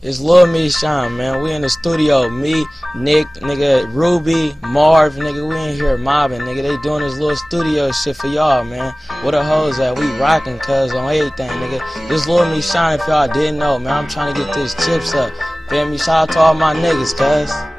It's Lil Me Shine, man. We in the studio. Me, Nick, nigga, Ruby, Marv, nigga. We in here mobbing, nigga. They doing this little studio shit for y'all, man. What the hoes at? We rocking, cuz, on everything, nigga. This Lil Me Shine, if y'all didn't know, man. I'm trying to get this chips up. Feel me? Shout out to all my niggas, cuz.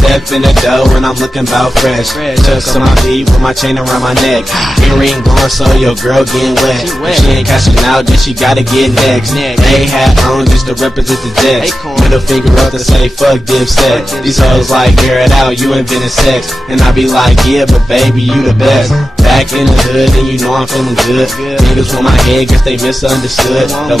In the dough and I'm looking bout fresh. Just on my feet with my chain around my neck. Earring gone, so your girl getting wet. If she ain't cashing out, then she gotta get next. They hat on just to represent the Jets. Middle finger up to say fuck dipset. These hoes like air it out, you invented sex. And I be like, yeah, but baby, you the best. Back in the hood, and you know I'm feeling good. Niggas want my head, guess they misunderstood. The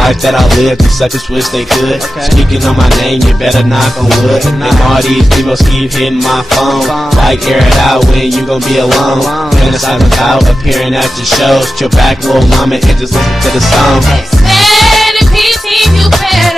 life that I live, these suckers wish they could. Speaking on my name, you better knock on wood. And all these people keep hitting my phone. Like air it out when you gon' be alone. Fantasize about appearing at your shows. Chill back, little mama, and just listen to the song. Said in PC, you better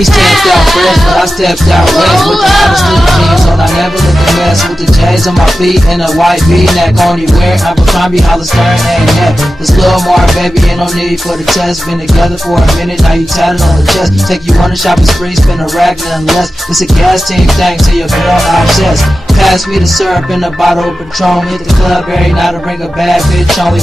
He stepped out fresh, but I stepped out west with the understood jeans on. I never look a mess with the J's on my feet and a white V-neck. Only wear Abercrombie, Hollister, and yeah. This little more baby, ain't no need for the test. Been together for a minute, now you tatted on the chest. Take you on a shopping spree, spend a rag, none less. It's a gas team thing to your girl, I'm obsessed. Pass me the syrup in a bottle of Patron. Hit the club every night to bring a bad bitch on. We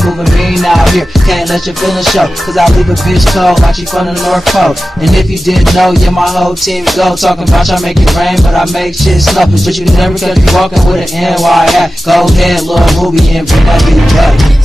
moving mean out here. Can't let your feelings show. Cause I leave a bitch cold like she from the North Pole. And if you didn't know, yeah, my whole team go. Talking about y'all make it rain, but I make shit snow. But you never catch me walking with an NY hat. Go ahead, little movie, and bring that bitch back.